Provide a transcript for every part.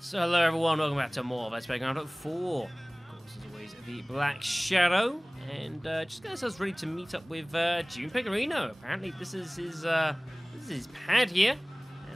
So hello everyone, welcome back to more of Let's Play Groundhog 4. Of course, as always, the Black Shadow. And uh, just getting ourselves ready to meet up with uh, June Pegorino. Apparently this is his uh, this is his pad here.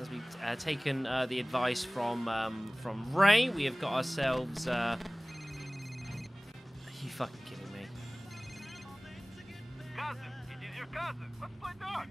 As we've uh, taken uh, the advice from um, from Ray, we have got ourselves... Uh... Are you fucking kidding me? Cousin, it is your cousin. Let's play darts.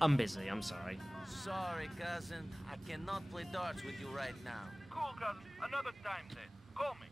I'm busy, I'm sorry. Sorry, cousin. I cannot play darts with you right now. Cool, cousin. Another time then. Call me.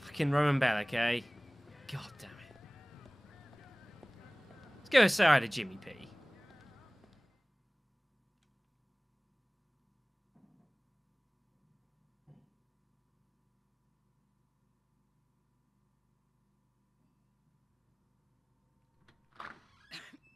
Fucking Roman Bell, okay? God damn it. Let's go say hi to Jimmy P.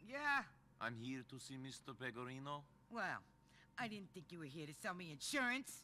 Yeah, I'm here to see Mr. Pegorino. well, I didn't think you were here to sell me insurance.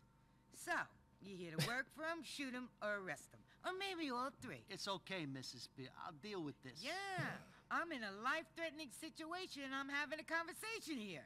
So, you here to work for him, shoot him, or arrest him? Or maybe all three. It's okay, Mrs. B. I'll deal with this. Yeah, I'm in a life-threatening situation and I'm having a conversation here.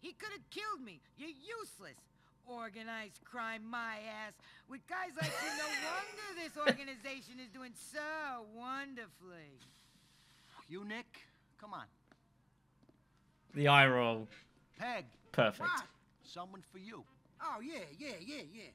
He could have killed me. You're useless. Organized crime, my ass. With guys like you, no wonder this organization is doing so wonderfully. You, Nick? Come on. The eye roll. Peg. Perfect. What? Someone for you. Oh, yeah, yeah, yeah, yeah.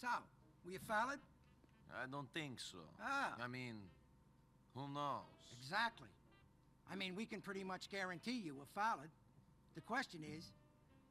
So, were you followed? I don't think so. Ah. I mean, who knows? Exactly. I mean, we can pretty much guarantee you were followed. The question is,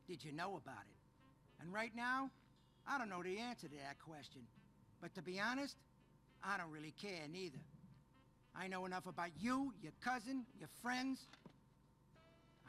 did you know about it? And right now, I don't know the answer to that question. But to be honest, I don't really care neither. I know enough about you, your cousin, your friends.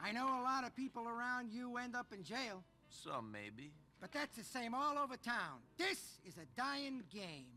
I know a lot of people around you end up in jail. Some maybe. But that's the same all over town. This is a dying game.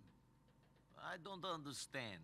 I don't understand.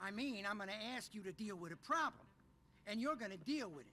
I mean, I'm gonna ask you to deal with a problem. And you're gonna deal with it.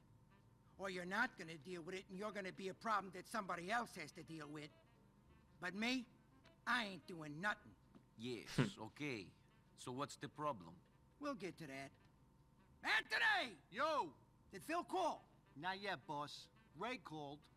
Or you're not gonna deal with it and you're gonna be a problem that somebody else has to deal with. But me, I ain't doing nothing. Yes, hmm. okay. So what's the problem? We'll get to that. Anthony! Yo! Did Phil call? Not yet, boss. Ray called.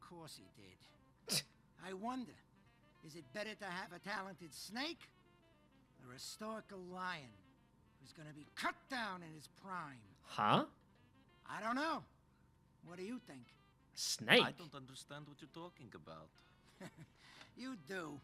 Of course he did. I wonder, is it better to have a talented snake or a stoical lion who's gonna be cut down in his prime? Huh? I don't know. What do you think? Snake? I don't understand what you're talking about. You do.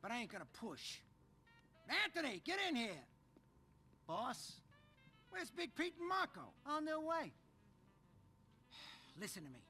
But I ain't gonna push. Anthony, get in here! Boss? Where's Big Pete and Marco? On their way. Listen to me.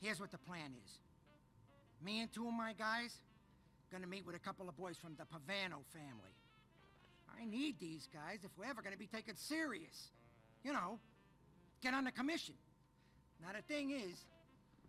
Here's what the plan is. Me and two of my guys gonna meet with a couple of boys from the Pavano family. I need these guys if we're ever gonna be taken serious. You know, get on the commission. Now the thing is,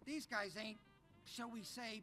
these guys ain't, shall we say,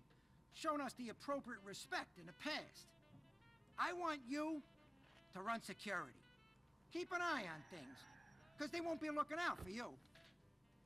shown us the appropriate respect in the past. I want you to run security. Keep an eye on things, because they won't be looking out for you.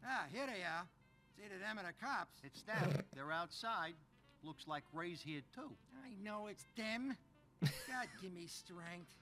Ah, here they are. It's either them or the cops. It's them. They're outside. Looks like Ray's here, too. I know it's them. God, give me strength.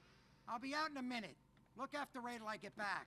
I'll be out in a minute. Look after Ray till I get back.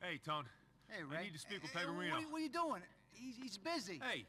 Hey, Tone. Hey, Ray. I Ray. need to speak with Hey, Pegorino. What, are- what are you doing? He's, he's busy. Hey,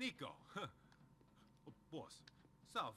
Niko. Huh. Oh, boss, salve.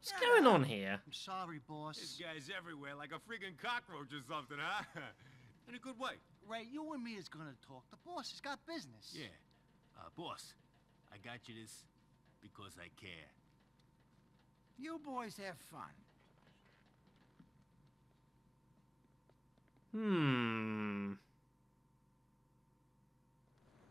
What's going on here? I'm sorry, boss. This guy's everywhere like a freaking cockroach or something, huh? In a good way. Ray, you and me is gonna talk. The boss has got business. Yeah. Uh, boss, I got you this because I care. You boys have fun. Hmm.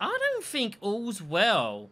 I don't think all's well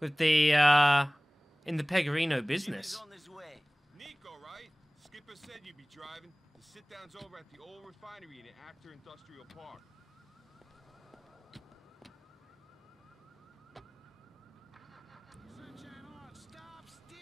with the, uh, in the Pegorino business. On his way. Niko, right? Skipper said you'd be driving. The sit-down's over at the old refinery in Acter Industrial Park.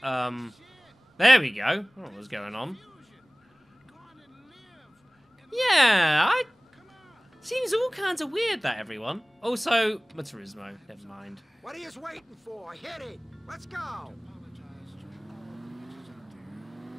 Um, there we go. I don't know what was going on. Yeah, I... Seems all kinds of weird, that, everyone. Also, Maturismo. Never mind. What are you waiting for? Hit it! Let's go!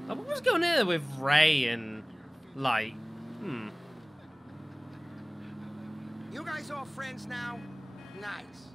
Like, what was going on with Ray and, like, hmm. You guys all friends now? Nice.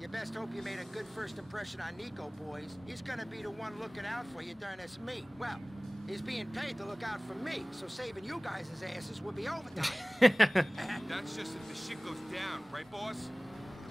You best hope you made a good first impression on Niko, boys. He's gonna be the one looking out for you during this meet. Well, he's being paid to look out for me, so saving you guys' asses would be overtime. That's just if the shit goes down, right, boss?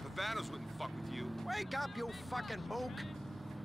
The Pavanos wouldn't fuck with you. Wake up, you fucking mook!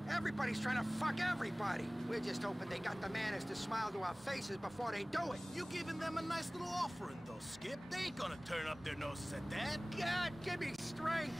Everybody's trying to fuck everybody. We're just hoping they got the manners to smile to our faces before they do it. You giving them a nice little offering, though, Skip. They ain't gonna turn up their noses at that. God, give me strength!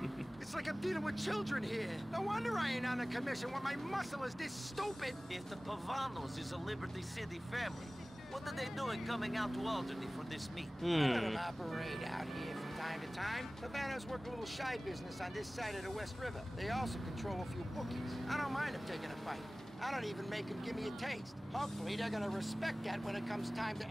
it's like I'm dealing with children here. No wonder I ain't on a commission when my muscle is this stupid. If the Pavanos is a Liberty City family, what are they doing coming out to Alderney for this meet? Let Hmm. them operate out here from time to time. The Pavanos work a little shy business on this side of the West River. They also control a few bookies. I don't mind them taking a bite. I don't even make them give me a taste. Hopefully, they're gonna respect that when it comes time to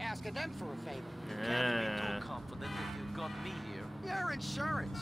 ask them for a favor. Can't be too confident if you've got me here. Your insurance.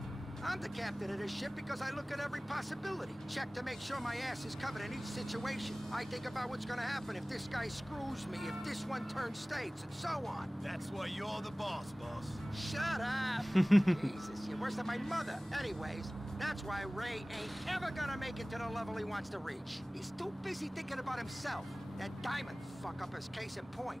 I'm the captain of this ship because I look at every possibility. Check to make sure my ass is covered in each situation. I think about what's gonna happen if this guy screws me, if this one turns states, and so on. That's why you're the boss, boss. Shut up! Jesus, you're worse than my mother. Anyways, that's why Ray ain't ever gonna make it to the level he wants to reach. He's too busy thinking about himself. That diamond fuck-up is case in point.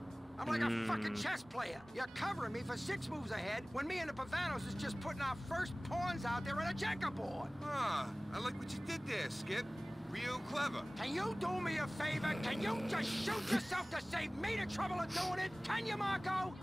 I'm like a fucking chess player. You're covering me for six moves ahead when me and the Pavanos is just putting our first pawns out there on a checkerboard. Ah, I like what you did there, Skip. Real clever. Can you do me a favor? Can you just shoot yourself to save me the trouble of doing it? Can you, Marco?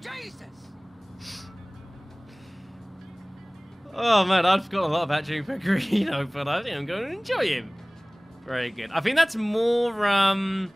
Jesus! Oh man, I've forgotten a lot about June Pegorino, but I think I'm going to enjoy him. Very good. I think that's more, um,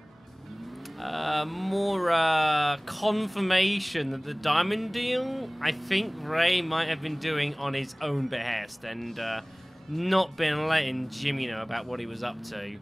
uh, more uh, confirmation that the diamond deal, I think Ray might have been doing on his own behest and uh, not been letting Jimmy know about what he was up to. It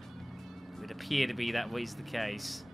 would appear to be that was the case.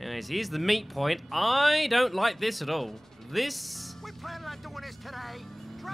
Anyways, here's the meat point. I don't like this at all. This We planning on doing this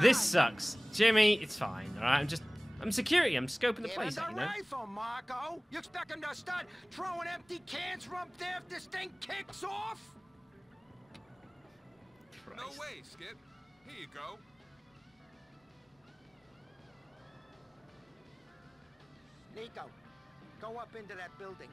this sucks. Jimmy, it's fine, alright? I'm just I'm security, I'm scoping the Give place us a you know? rifle, Marco. You expecting to start throwing empty cans from there if this thing kicks off? No way, Skip. Here you go. Niko, go up into that building.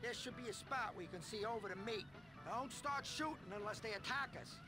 There should be a spot where you can see over to me. Don't start shooting unless they attack us.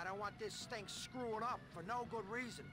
I don't want this thing screwing up for no good reason.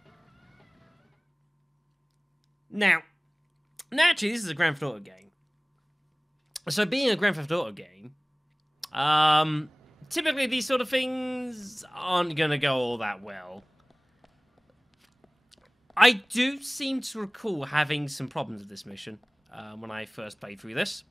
Now, naturally, this is a Grand Theft Auto game. So, being a Grand Theft Auto game, um, typically these sort of things aren't going to go all that well. I do seem to recall having some problems with this mission uh, when I first played through this.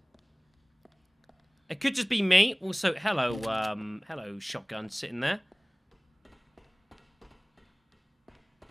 It could just be me. Also, hello, um, hello, shotgun sitting there.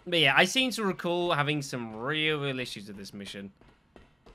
But yeah, I seem to recall having some real, real issues with this mission.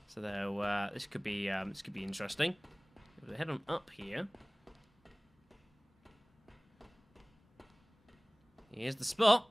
So though, uh, this could be um, this could be interesting. We head on up here. Here's the spot.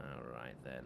Alright then.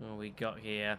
What we got here?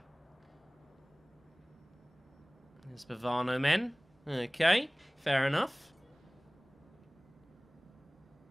There's Pavano men. Okay, fair enough.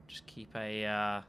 Just keep a uh,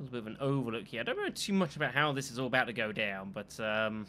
little bit of an overlook here. I don't know too much about how this is all about to go down, but um.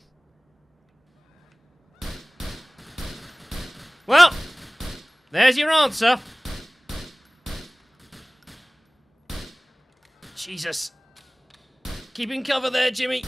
Well, there's your answer. Jesus. Keeping cover there, Jimmy.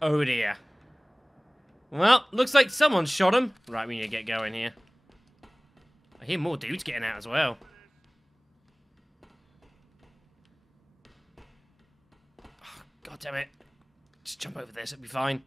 Oh dear. Well, looks like someone shot him. Right, we need to get going here. I hear more dudes getting out as well. Oh, God damn it. Just jump over this, it'll be fine.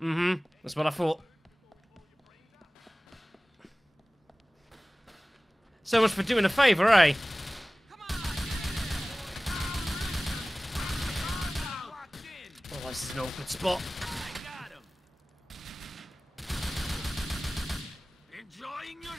Mm-hmm. That's what I thought. So much for doing a favour, eh? This is an awkward spot. Enjoying your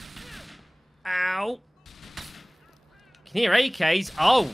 Ow. Can hear AKs. Oh.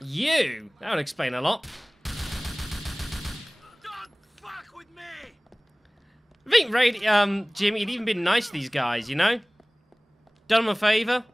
You. That would explain a lot. I think Raid, um, Jimmy, had even been nice to these guys, you know? Done them a favour.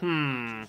Hmm.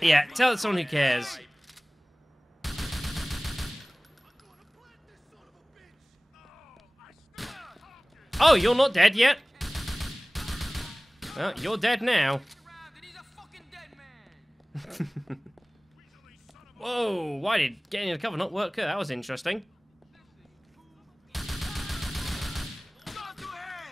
Yeah, tell someone who cares. Oh, you're not dead yet? Well, you're dead now. Whoa, why did getting in the cover not work? That was interesting.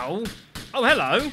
Ow. Oh, hello.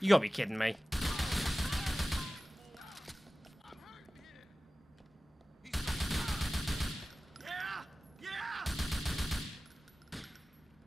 You gotta be kidding me.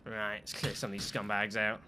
Right, let's clear some of these scumbags out.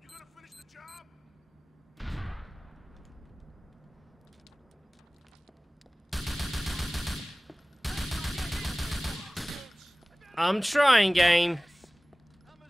You gonna finish the job? I'm trying, game.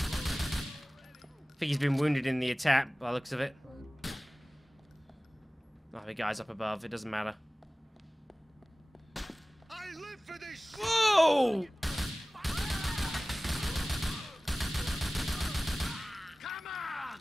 I think he's been wounded in the attack by the looks of it. Oh, the guy's up above. It doesn't matter. I live for this Whoa! Come on!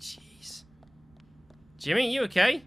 Jeez. Jimmy, you okay?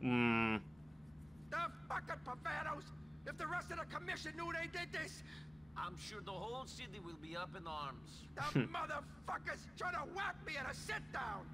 Hmm. The fucking Pavanos! If the rest of the commission knew they did this, I'm sure the whole city will be up in arms. the hmm. motherfuckers trying to whack me at a sit-down!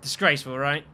Disgraceful, right?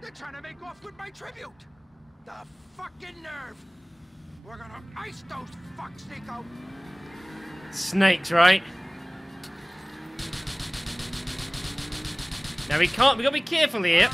They're trying to make off with my tribute! The fucking nerve! We're gonna ice those fucks, Niko! Snakes, right? Now we can't. We gotta be careful here.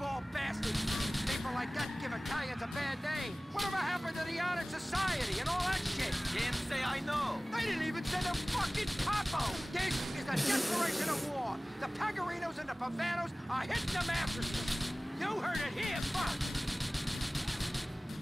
Slime ball bastards! People like that give Italians a bad name! Whatever happened to the honor society and all that shit? Can't say I know. They didn't even send a fucking capo! This is the declaration of war! The Pegorinos and the Pavanos are hitting the mattresses! You heard it here first!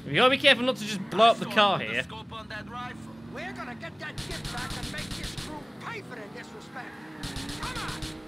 We gotta be careful not to just blow up the car here. scope on that rifle. We're gonna get that gift back and make this crew pay for their disrespect! Come on!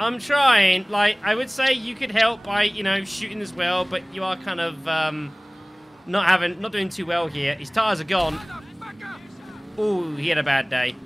I'm trying. Like, I would say you could help by, you know, shooting as well, but you are kind of, um, not having, not doing too well here. His tires are gone. Oh, he had a bad day.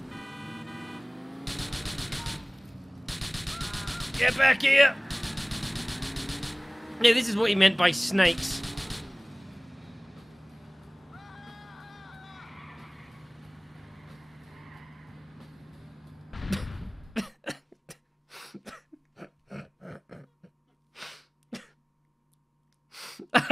Get back here! Yeah, this is what he meant by snakes.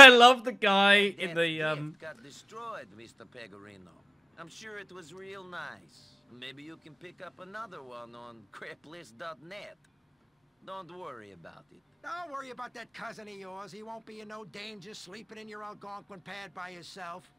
I love the guy in the gift um. got destroyed, Mr. Pegorino. I'm sure it was real nice. Maybe you can pick up another one on craplist.net. Don't worry about it. Don't worry about that cousin of yours. He won't be in no danger sleeping in your Algonquin pad by himself.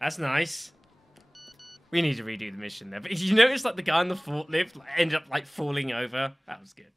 That's nice. We need to redo the mission there. But you notice like the guy on the forklift like, ended up like falling over. That was good.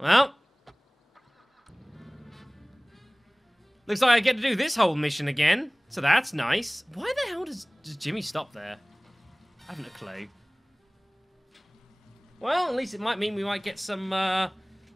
Well. Looks like I get to do this whole mission again. So that's nice. Why the hell does, does Jimmy stop there? I haven't a clue. Well, at least it might mean we might get some uh,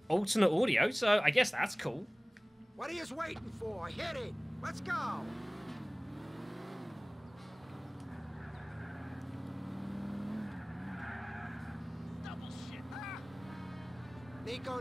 alternate audio, so I guess that's cool. What are you waiting for? Hit it! Let's go!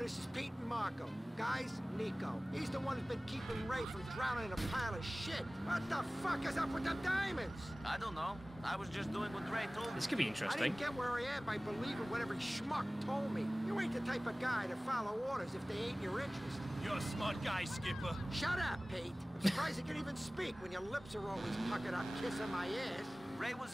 Niko, this is Pete and Marco. Guys, Niko. He's the one who's been keeping Ray from drowning in a pile of shit. What the fuck is up with the diamonds? I don't know. I was just doing what Ray told me. This could be interesting. I interesting. didn't get where I am by believing what every schmuck told me. You You ain't the type of guy to follow orders if they ain't your interest. You're a smart guy, Skipper. Shut up, Pete. I'm surprised you can even speak when your lips are always puckered up kissing my ass. Ray was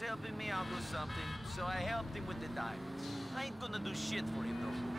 helping me out with something, so I helped him with the diamonds. I ain't gonna do shit for him, though.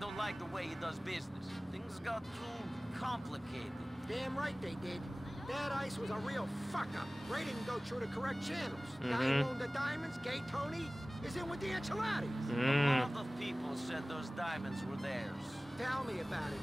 I don't like the way he does business. Things got too complicated. Damn right they did. That ice was a real fuck-up. Ray didn't go through the correct channels. Guy Mhm. who owned the diamonds, Gay Tony, is in with the Ancelottis. A Mm. lot of people said those diamonds were theirs. Tell me about it.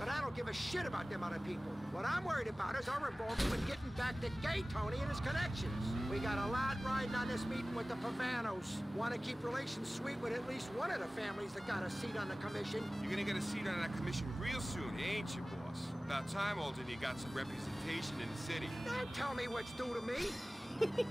But I don't give a shit about them other people. What I'm worried about is our involvement with getting back to Gay Tony and his connections. We got a lot riding on this meeting with the Pavanos. Want to keep relations sweet with at least one of the families that got a seat on the commission. You're gonna get a seat on that commission real soon, ain't you, boss? About time, Alden, you got some representation in the city. Don't tell me what's due to me.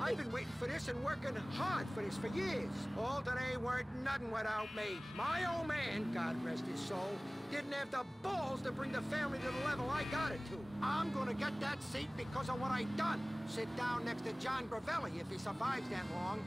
I've been waiting for this and working hard for this for years. All today weren't nothing without me. My old man, God rest his soul, didn't have the balls to bring the family to the level I got it to. I'm gonna get that seat because of what I done. Sit down next to Jon Gravelli if he survives that long,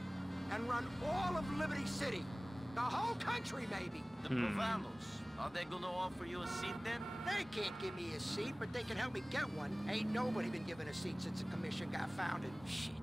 and run all of Liberty City. The whole country, maybe. The Hmm. Pavanos, are they gonna offer you a seat then? They can't give me a seat, but they can help me get one. Ain't nobody been given a seat since the commission got founded. Shit.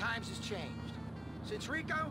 The times has changed. Since RICO,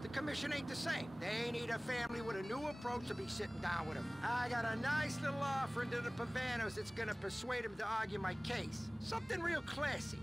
the commission ain't the same. They need a family with a new approach to be sitting down with them. I got a nice little offering to the Pavanos that's gonna persuade them to argue my case. Something real classy.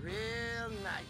Real nice.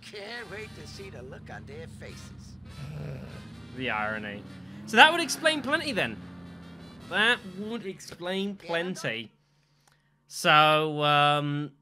Can't wait to see the look on their faces. The irony. So that would explain plenty then. That would explain plenty. So, um,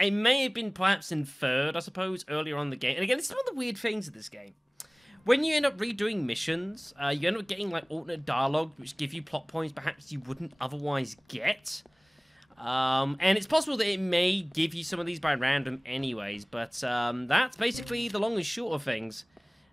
it may have been perhaps inferred, I suppose, earlier on the game. And again, this is one of the weird things of this game. When you end up redoing missions, uh, you end up getting like alternate dialogue, which give you plot points perhaps you wouldn't otherwise get. Um, and it's possible that it may give you some of these by random anyways, but um, that's basically the long and short of things.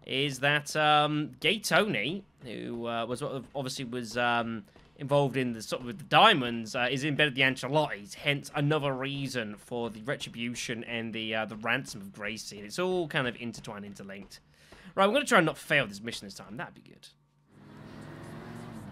Is that um, Gay Tony, who uh, was obviously was um, involved in the sort of with the diamonds, uh, is embedded the Ancelottis. Hence, another reason for the retribution and the uh, the ransom of Gracie. It's all kind of intertwined, interlinked. Right, I'm going to try and not fail this mission this time. That'd be good.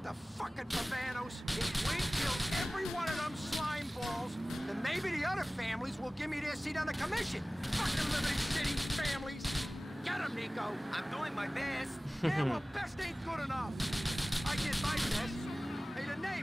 The fucking Pavanos. If we kill every one of them slime balls, then maybe the other families will give me their seat on the commission. Fucking Liberty City families. Get 'em, Niko. I'm doing my best. yeah, well, best ain't good enough. I did my best.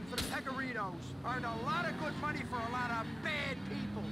Made name for the Pegorinos. Earned a lot of good money for a lot of bad people.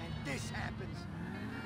And this happens.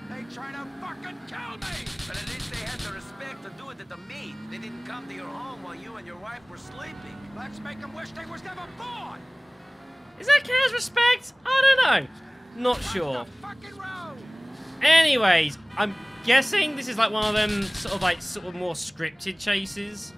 They try to fucking kill me! But at least they had the respect to do it at the meet. They didn't come to your home while you and your wife were sleeping. Let's make them wish they was never born! Is that Kara's respect? I don't know. Not sure. Fucking road! Anyways, I'm guessing this is like one of them sort of like sort of more scripted chases.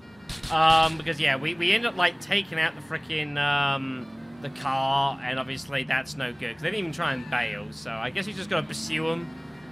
Um, because yeah, we, we end up like taking out the freaking um the car, and obviously that's no good because they didn't even try and bail. So I guess we just gotta pursue them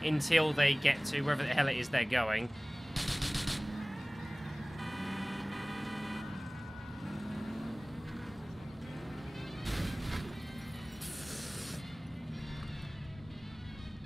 until they get to wherever the hell it is they're going.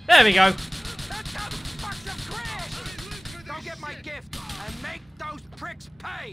There we go. Pay!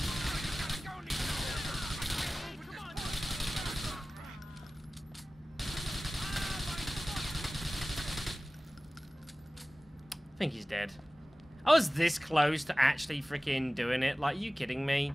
I think he's dead. I was this close to actually freaking doing it. Like, you kidding me?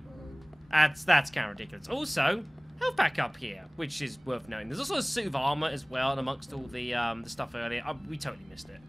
That's that's kind of ridiculous. Also, health back up here, which is worth knowing. There's also a suit of armor as well, and amongst all the um, the stuff earlier. Uh, we totally missed it.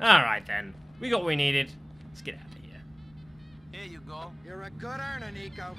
All right then, we got what we needed. Let's get out of here. Here you go. You're a good earner, Niko.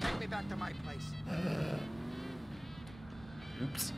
Take me back to my place. Oops.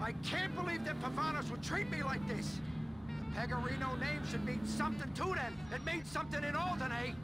I can't believe that Pavanos would treat me like this. The Pegorino name should mean something to them. It means something in Alderney.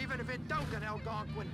Even if it don't in Algonquin.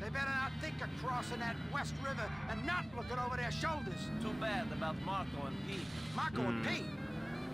They better not think of crossing that West River and not looking over their shoulders. Too bad about Marco and Pete. Marco and Hmm. Pete.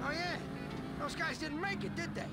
Oh, yeah. Those guys didn't make it, did they?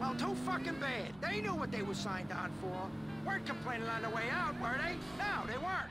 Well, too fucking bad. They knew what they were signed on for. Weren't complaining on the way out, were they? No, they weren't.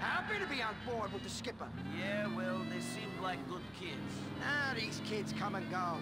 Happy to be on board with the skipper. Yeah, well, they seemed like good kids. Ah, these kids come and go.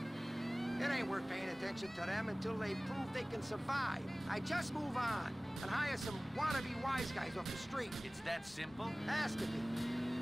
It ain't worth paying attention to them until they prove they can survive. I just move on and hire some wannabe wise guys off the street. It's that simple? Has to be.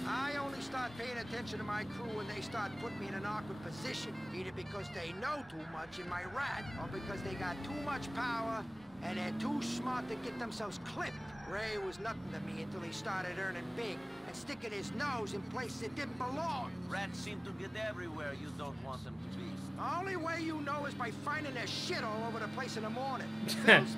I only start paying attention to my crew when they start putting me in an awkward position. Either because they know too much in my rat, or because they got too much power and they're too smart to get themselves clipped. Ray was nothing to me until he started earning big and sticking his nose in places it didn't belong. Rats seem to get everywhere you don't want them to be. The only way you know is by finding their shit all over the place in the morning. Phil's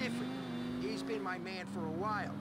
different. He's been my man for a while.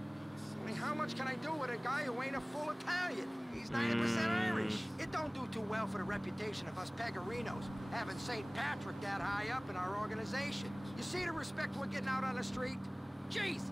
I mean, how much can I do with a guy who ain't a full Italian? He's 90% Irish. It don't do too well for the reputation of us Pegorinos, having St. Patrick that high up in our organization. You see the respect we're getting out on the street? Jesus!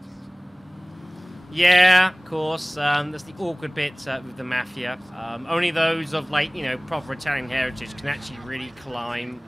Yeah, of course. Um, that's the awkward bit uh, with the mafia. Um, only those of like you know proper Italian heritage can actually really climb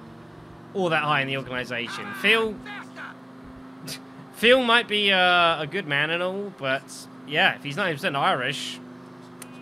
all that high in the organization. Phil, Phil might be uh, a good man and all, but yeah, if he's 90% Irish,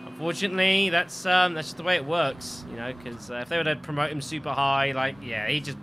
unfortunately, that's um, that's just the way it works. You know, because uh, if they were to promote him super high, like yeah, he just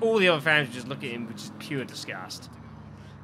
all the other fans would just look at him with just pure disgust.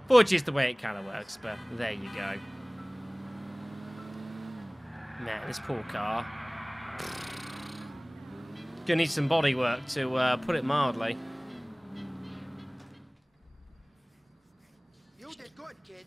Fortunately, it's the way it kind of works, but there you go. Man, this poor car. Gonna need some body work to uh, put it mildly. You did good, kid.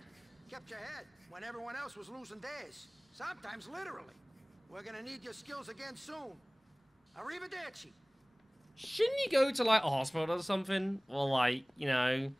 Kept your head when everyone else was losing theirs. Sometimes literally. We're gonna need your skills again soon. Arrivederci. Shouldn't you go to like a hospital or something? Or like, you know,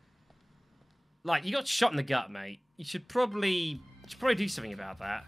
like you got shot in the gut, mate. You should probably, you should probably do something about that.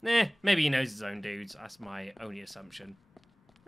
Nah, maybe he knows his own dudes. That's my only assumption.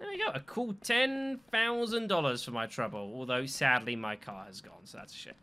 There we go. A cool ten thousand dollars for my trouble. Although sadly my car has gone, so that's a shame.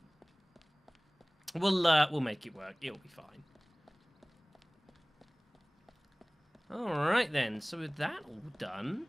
We'll uh, we'll make it work. It'll be fine. All right then. So with that all done,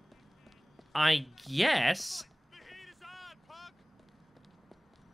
I guess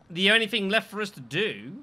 the only thing left for us to do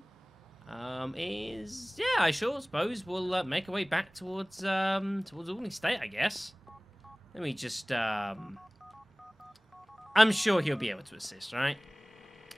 um, is yeah, I sure suppose we'll uh, make our way back towards um, towards Alderney State, I guess. Let me just um, I'm sure he'll be able to assist, right?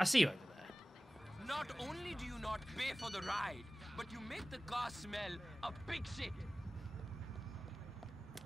I'll see you over there. Not only do you not pay for the ride, but you make the car smell a big shit.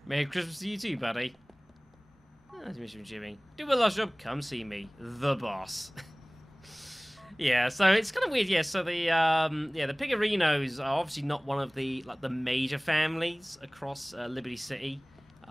Merry Christmas to you too, buddy. Nice to meet you, Jimmy. Do a last job. Come see me, the boss. yeah, so it's kind of weird. Yeah, so the um, yeah the Pegorinos are obviously not one of the like the major families across uh, Liberty City.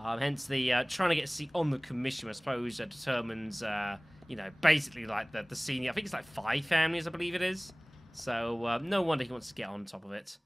Um, hence the uh, trying to get a seat on the commission, I suppose, uh, determines uh, you know basically like the the senior. I think it's like five families, I believe it is. So uh, no wonder he wants to get on top of it.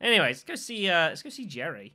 Anyways, let's go see uh, let's go see Gerry.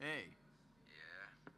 Hey, Yeah.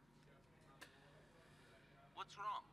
What's wrong?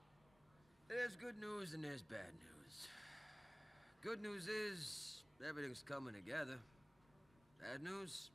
There's good news and there's bad news. Good news is everything's coming together. Bad news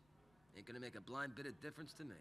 ain't gonna make a blind bit of difference to me.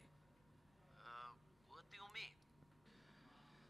Uh, what do you mean?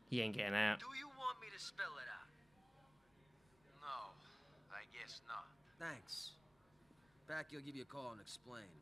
He ain't getting out. Do you want me to spell it out? No, I guess not. Thanks. Packie will give you a call and explain.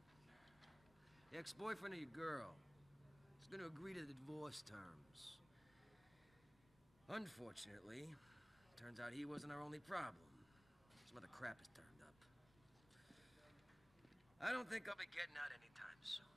The ex-boyfriend of your girl is gonna agree to the divorce terms. Unfortunately, turns out he wasn't our only problem. Some other crap has turned up. I don't think I'll be getting out anytime soon.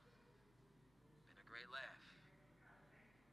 Been a great laugh.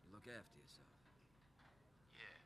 You look after yourself. Yeah.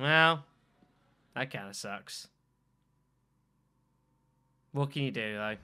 Well, that kind of sucks. What can you do, though?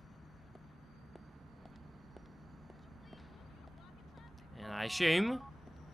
And I assume,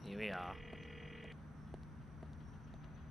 here we are.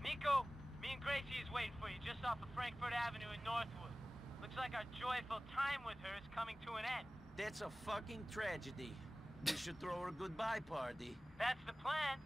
Niko, me and Gracie is waiting for you just off of Frankfort Avenue in Northwood. Looks like our joyful time with her is coming to an end. That's a fucking tragedy. We should throw her a goodbye party. That's the plan.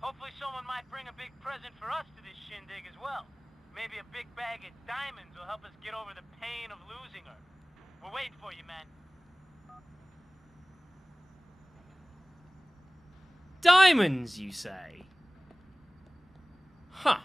Hopefully someone might bring a big present for us to this shindig as well. Maybe a big bag of diamonds will help us get over the pain of losing her. We're waiting for you, man. Diamonds, you say? Huh.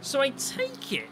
So I take it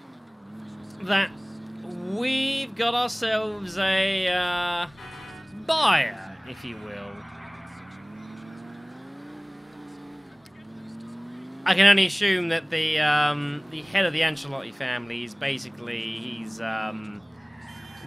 that we've got ourselves a uh, buyer, if you will. I can only assume that the um, the head of the Ancelotti family is basically he's um,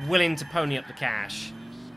willing to pony up the cash,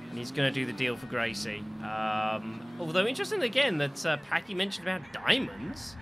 and he's going to do the deal for Gracie. Um, although interesting again that uh, mentioned about diamonds.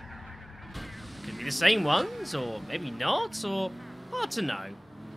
Could be the same ones, or maybe not, or hard to know.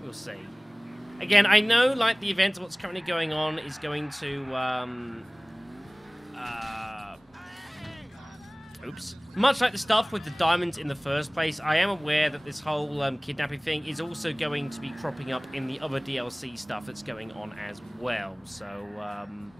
We'll see. Again, I know like the event what's currently going on is going to um, uh, oops. Much like the stuff with the diamonds in the first place, I am aware that this whole um, kidnapping thing is also going to be cropping up in the other DLC stuff that's going on as well. So um,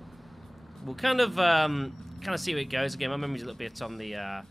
we'll kind of um, kind of see where it goes. Again, my memory's a little bit on the uh,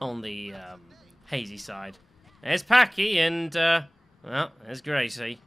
on the um, hazy side. There's Packie and uh, well, there's Gracie.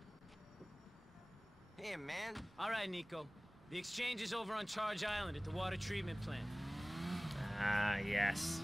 Hey, man. All right, Niko. The exchange is over on Charge Island at the water treatment plant. Ah, yes.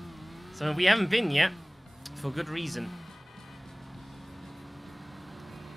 So we haven't been yet, for good reason.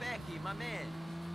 Packie, my man.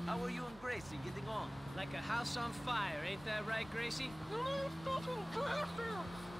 How are you and Gracie getting on? Like a house on fire, ain't that right, Gracie?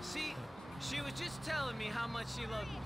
See, she was just telling me how much she loved me.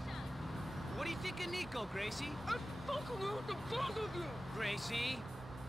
What do you think of Niko, Gracie? I'm fucking with the both of you! Gracie,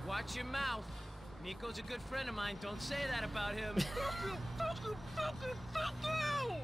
watch your mouth. Niko's a good friend of mine. Don't say that about him. fuck you, fuck you, fuck you, fuck you!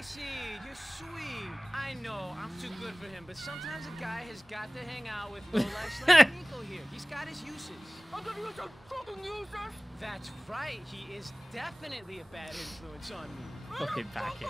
Gracie, you're sweet. I know, I'm too good for him, but sometimes a guy has got to hang out with lowlifes like Niko here. He's got his uses. I'm gonna use fucking uses? That's right. He is definitely a bad influence on me. Fucking Packie.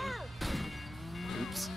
Oops.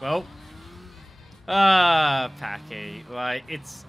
Well. Ah, Packie. Like, it's...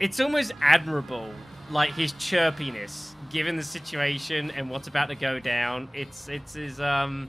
It's almost admirable, like, his chirpiness, given the situation and what's about to go down. It's, it's his, um...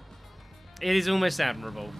It is almost admirable.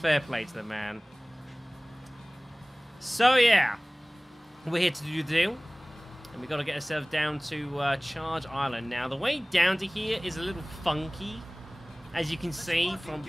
Fair play to the man. So, yeah. We're here to do the deal. And we've got to get ourselves down to uh, Charge Island. Now, the way down to here is a little funky. As you can see from...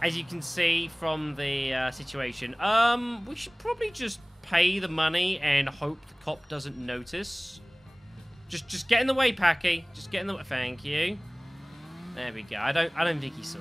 As you can see from the uh, situation. Um, we should probably just pay the money and hope the cop doesn't notice. Just just get in the way, Packie. Just get in the way. Thank you. There we go. I don't I don't think he saw.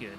Good.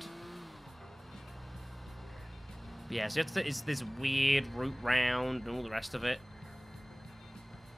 But yeah, so it's, it's this weird route round and all the rest of it.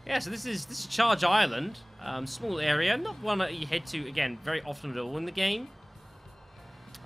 Yeah, so this is this is Charge Island. Um, small area, not one that you head to again very often at all in the game.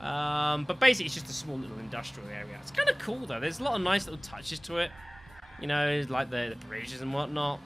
Um, but basically, it's just a small little industrial area. It's kind of cool though. There's a lot of nice little touches to it. You know, like the, the bridges and whatnot.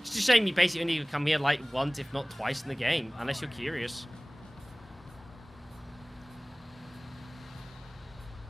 It's just a shame you basically only come here like once, if not twice in the game, unless you're curious.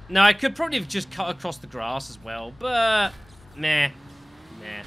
Now, I could probably have just cut across the grass as well, but... Nah. Nah.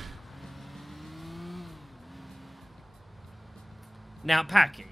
Now, Packie.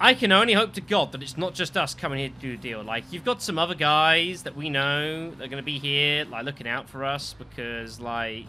I can only hope to God that it's not just us coming here to do a deal. Like, you've got some other guys that we know that are going to be here, like, looking out for us because, like...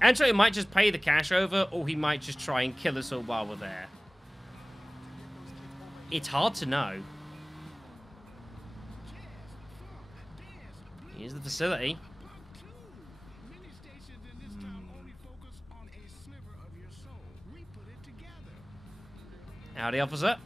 Angelo might just pay the cash over, or he might just try and kill us all while we're there. It's hard to know. Here's the facility. Hmm. Howdy, officer.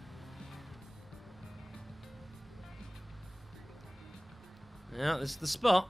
Yeah, this is the spot.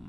Hmm.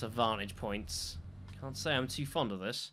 That's a vantage points. Can't say I'm too fond of this.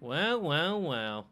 Well, well, well.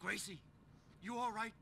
Gracie, you all right?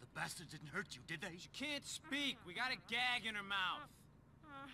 The bastards didn't hurt you, did they? She can't speak. We got a gag in her mouth.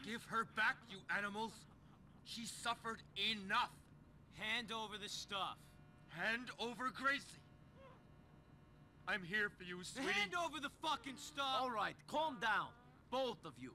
Give her back, you animals. She suffered enough. Hand over the stuff. Hand over Gracie. I'm here for you, sweetie. Hand over the fucking stuff! All right, calm down. Both of you.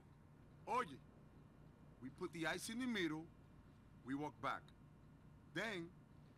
Oye, we put the ice in the middle, we walk back. Then,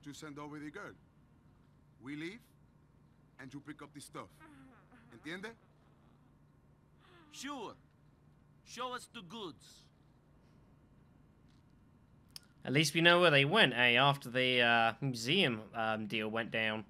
you send over the girl. We leave, and you pick up the stuff. Entiende? Sure. Show us the goods. At least we know where they went, eh? After the uh, museum um, deal went down.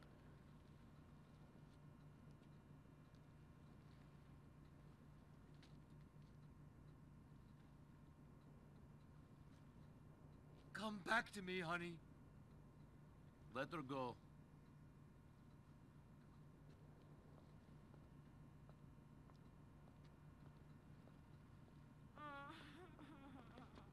Come back to me, honey. Let her go.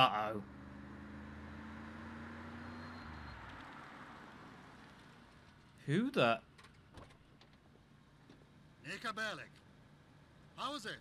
Uh-oh. Who the... Niko Bellic. How is it?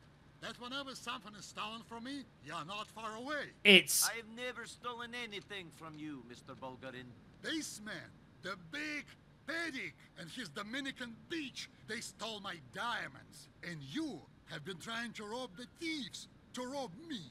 That whenever something is stolen from me, you're not far away. It's... I've never stolen anything from you, Mr. Bulgarin. This man, the big Pedic and his Dominican beach, they stole my diamonds. And you have been trying to rob the thieves, to rob me.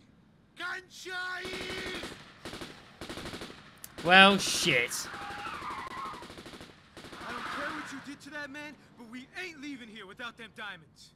Conchai! Well, shit. I don't care what you did to that man, but we ain't leaving here without them diamonds.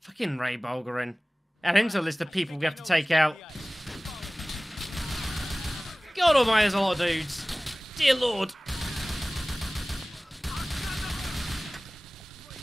Fucking Ray Bulgarin. Add him to the list of people we have to take out. God almighty, there's a lot of dudes. Dear Lord.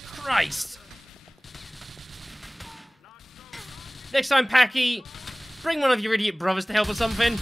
Christ. Next time, Packie, bring one of your idiot brothers to help or something.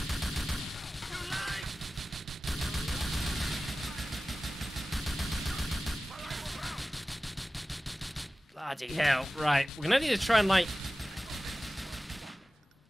Bloody hell. Right, we're gonna need to try and, like...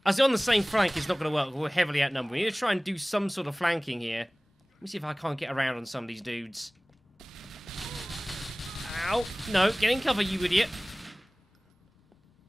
As on the same flank, it's not gonna work. We're heavily outnumbered. We need to try and do some sort of flanking here. Let me see if I can't get around on some of these dudes. Ow. No, get in cover, you idiot.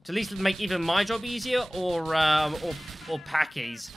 To at least it'll make even my job easier or, um, or, or Packie's.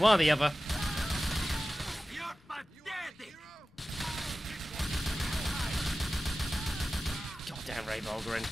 One or the other. Goddamn Ray Bulgarin.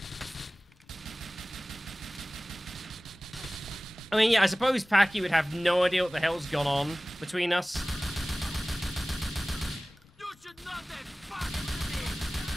I mean, yeah, I suppose Packie would have no idea what the hell's gone on between us.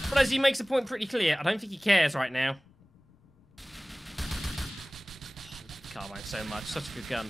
But as he makes the point pretty clear, I don't think he cares right now. Carbine so much. Such a good gun.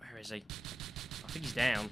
Where is he? I think he's down.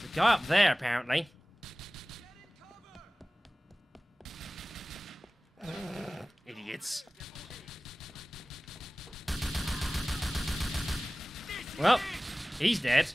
There's a guy up there, apparently. Idiots. Well, he's dead.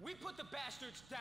We put the bastards down.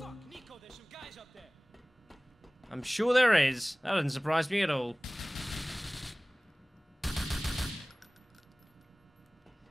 Fuck, Niko, there's some guys up there. I'm sure there is. That doesn't surprise me at all.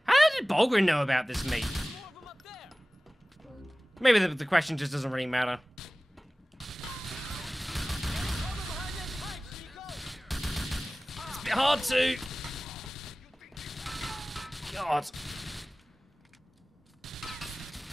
How did Bulgarin know about this meet? Maybe the, the question just doesn't really matter. It's a bit hard to. God.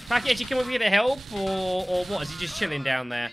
Packie actually come over here to help, or, or what? Is he just chilling down there?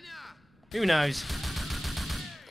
Who knows?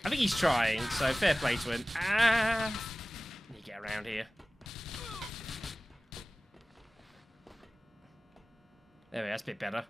I think he's trying, so fair play to him. Ah, let me get around here. There we go, that's a bit better.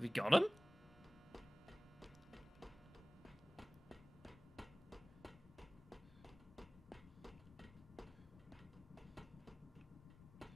We got him?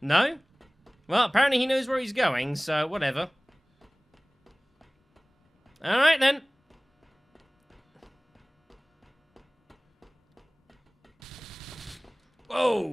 No? Well, apparently he knows where he's going, so whatever. Alright then. Whoa!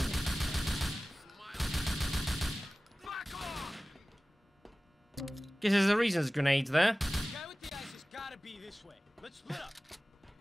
Guess there's a reason there's grenades there. Guy with the ice has gotta be this way. Let's split up.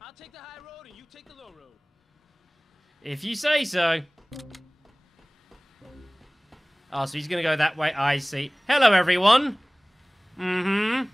I'll take the high road and you take the low road. If you say so. Oh, so he's gonna go that way. I see. Hello, everyone. Mm-hmm.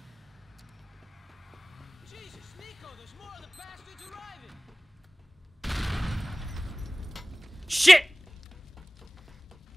Jesus, Niko, there's more of the bastards arriving. Shit!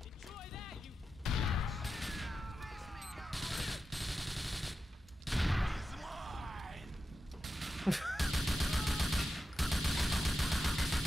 Enjoy that, you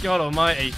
God almighty.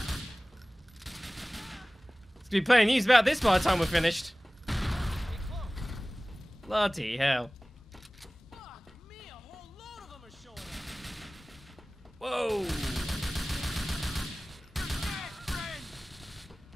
Be playing news about this by the time we're finished. Bloody hell. Whoa.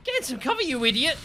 Get some cover, you idiot.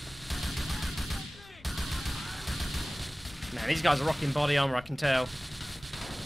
Man, these guys are rocking body armor, I can tell.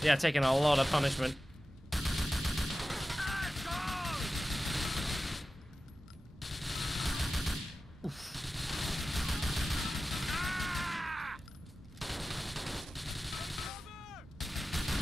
Yeah, taking a lot of punishment.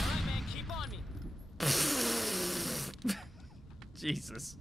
Alright, man, keep on me. Jesus.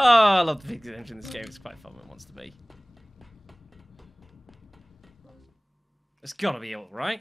Oh, I love the physics engine in this game. It's quite fun when it wants to be. It's gotta be alright.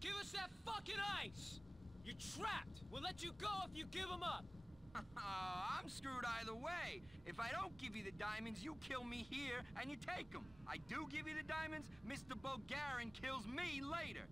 Give us that fucking ice! You're trapped! We'll let you go if you give them up! Oh, I'm screwed either way. If I don't give you the diamonds, you kill me here and you take them. I do give you the diamonds, Mr. Bulgarin kills me later.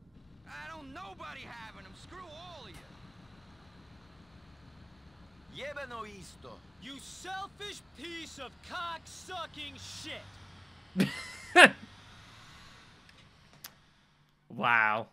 I don't nobody having them. Screw all of you. Jebeno isto. You selfish piece of cock-sucking shit! Wow.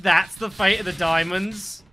That's the fate of the diamonds.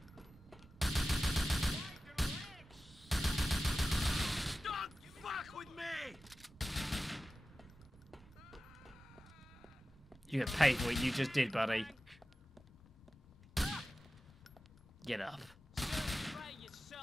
Fuck with me! You get paid for what you just did, buddy. Get up.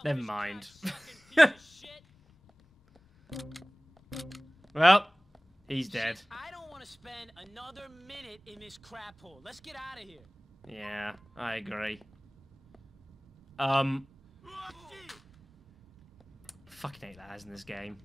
Never mind. well, he's dead. I don't want to spend another minute in this crap hole. Let's get out of here. Yeah, I agree. Um. Fucking hate that in this game.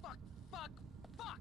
Fuck, fuck, fuck!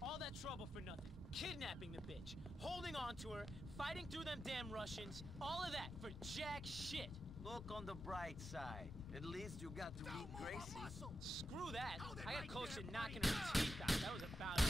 All that trouble for nothing. Kidnapping the bitch, holding on to her, fighting through them damn Russians, all of that for jack shit. Look on the bright side. At least you got to meet Gracie. Screw that. I got close to knocking her teeth out. That was about it.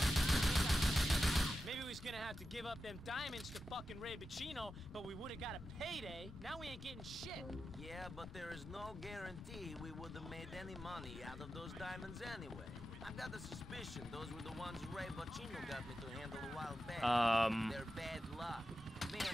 Maybe we was gonna have to give up them diamonds to fucking Ray Boccino, but we would've got a payday. Now we ain't getting shit. Yeah, but there is no guarantee we would have made any money out of those diamonds anyway. I've got a suspicion those were the ones Ray Boccino got me to handle a while back. Um, They're bad luck.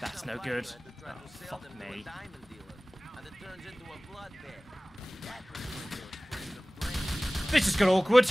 That's no good. biker had to Oh, to sell fuck them to me. a diamond dealer, and it turns into a bloodbath. That was when those flames of This just got awkward.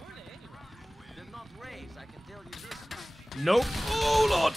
Were need anyway? They're not rays, I can tell you this much. Nope. Oh, Lord.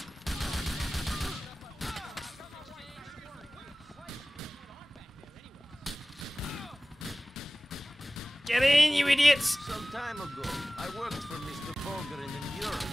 Get in, you idiots! Some time ago, I worked for Mr. Bulgarin in Europe,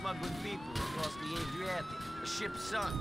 smuggling people across the Adriatic. A ship sunk.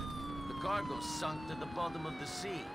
The cargo sunk to the bottom of the sea.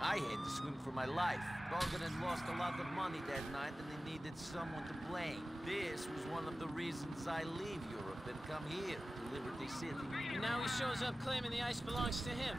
I had to swim for my life. Bulgarin lost a lot of money that night and they needed someone to blame. This was one of the reasons I leave Europe and come here to Liberty City. And now he shows up claiming the ice belongs to him.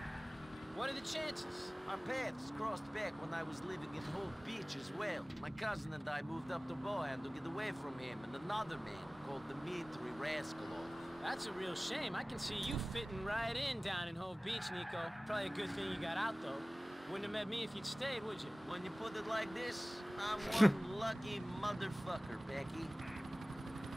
What are the chances? Our paths crossed back when I was living in Hove Beach as well. My cousin and I moved up to Bohan to get away from him and another man called Dmitri Rascalov. That's a real shame. I can see you fitting right in down in Hove Beach, Niko. Probably a good thing you got out, though. Wouldn't have met me if you'd stayed, would you? When you put it like this, I'm one lucky motherfucker, Packie.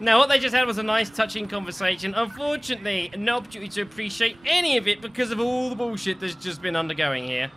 Now, what they just had was a nice, touching conversation. Unfortunately, no opportunity to appreciate any of it because of all the bullshit that's just been undergoing here.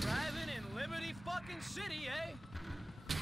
Driving in Liberty fucking City, eh?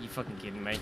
You fucking kidding me?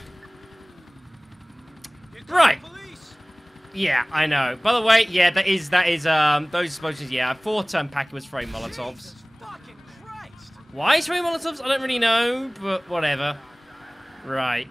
Right. Yeah, I know. By the way, yeah, that is that is um those explosions. Yeah, thought um Packie was throwing molotovs. Why is throwing molotovs? I don't really know, but whatever. Right.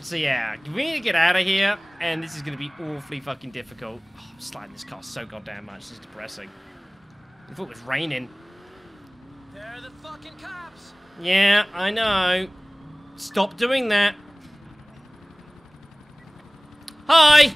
So yeah, we need to get out of here, and this is going to be awfully fucking difficult. Oh, I'm sliding this car so goddamn much. This is depressing. I thought it was raining. They're the fucking cops. Yeah, I know. Stop doing that. Hi!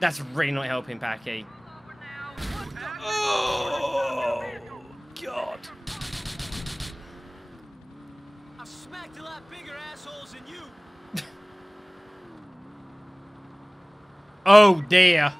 That's really not helping, Packie. Oh, God. I've smacked a lot bigger assholes than you. Oh, dear.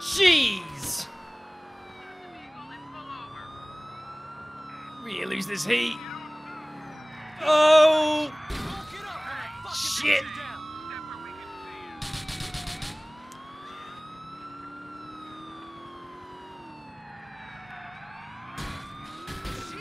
Jeez. We lose this heat. Oh. Shit.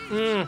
Mm.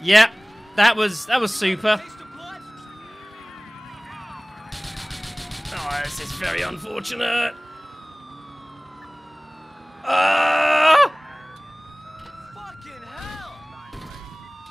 Yep, that was that was super. Oh, this is very unfortunate. Ah!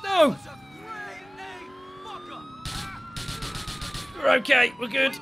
No! We're okay, we're good.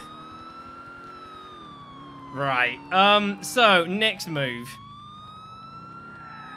right, um, so, next move.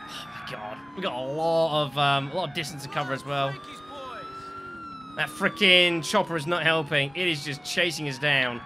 Oh my god, we got a lot of, um, a lot of distance to cover as well. That freaking chopper is not helping. It is just chasing us down.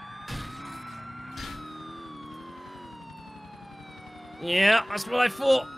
Yeah, that's what I thought.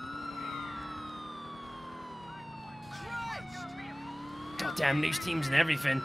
News teams and everything.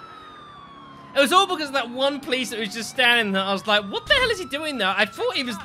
It was all because of that one police that was just standing there. I was like, what the hell is he doing there? I thought he was...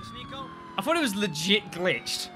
I thought he was legit glitched.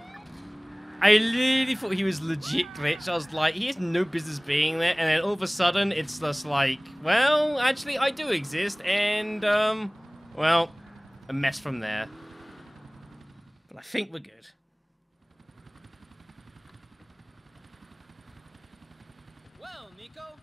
I really thought he was legit glitched. I was like, he has no business being there. And then all of a sudden, it's just like, well, actually, I do exist. And, um, well, a mess from there. But I think we're good. Well, Niko,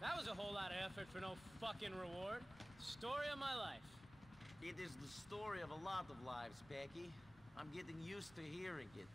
that was a whole lot of effort for no fucking reward. Story of my life. It is the story of a lot of lives, Packie. I'm getting used to hearing it.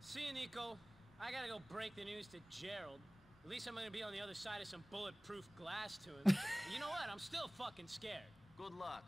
See you, Niko. I gotta go break the news to Gerald. At least I'm gonna be on the other side of some bulletproof glass to him. you know what? I'm still fucking scared. Good luck.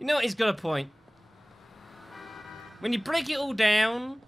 You know, he's got a point. When you break it all down...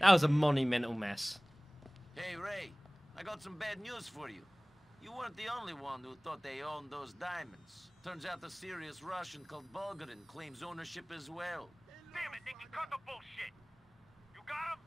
That was a monumental mess. Hey, Ray. I got some bad news for you. You weren't the only one who thought they owned those diamonds. Turns out the serious Russian called Bulgarin claims ownership as well. Damn it, Nicky, cut the bullshit! You got them?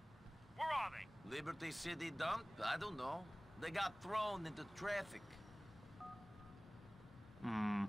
Where are they? Liberty City dump? I don't know. They got thrown into traffic. Hmm.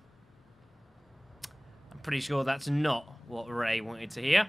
I'm pretty sure that's not what Ray wanted to hear.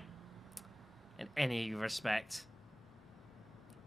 In any respect.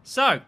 So.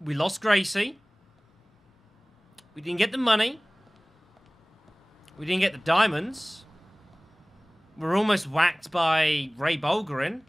We lost Gracie. We didn't get the money. We didn't get the diamonds. We're almost whacked by Ray Bulgarin.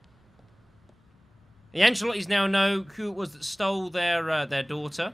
The Ancelottis now know who it was that stole their uh, their daughter.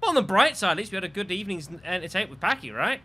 Well, on the bright side, at least we had a good evening's entertainment with Packie, right?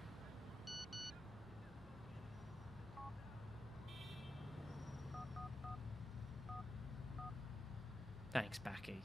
Thanks, Packie.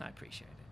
I appreciate it.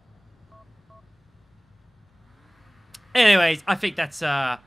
Anyways, I think that's uh,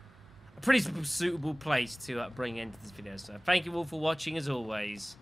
a pretty suitable place to uh, bring into this video. So thank you all for watching, as always.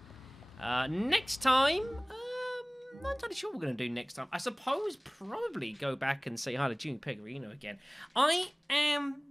Uh, next time, um, I'm not entirely sure what we're going to do next time. I suppose probably go back and say hi to Jimmy Pegorino again. I am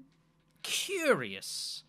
curious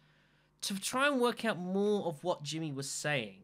to try and work out more of what Jimmy was saying.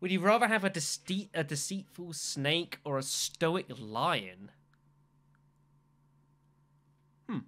Would you rather have a, deceit, a deceitful snake or a stoic lion? Hmm.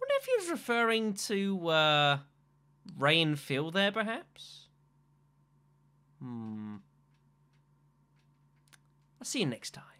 wonder if he was referring to uh, Ray and Phil there, perhaps? Hmm. I'll see you next time.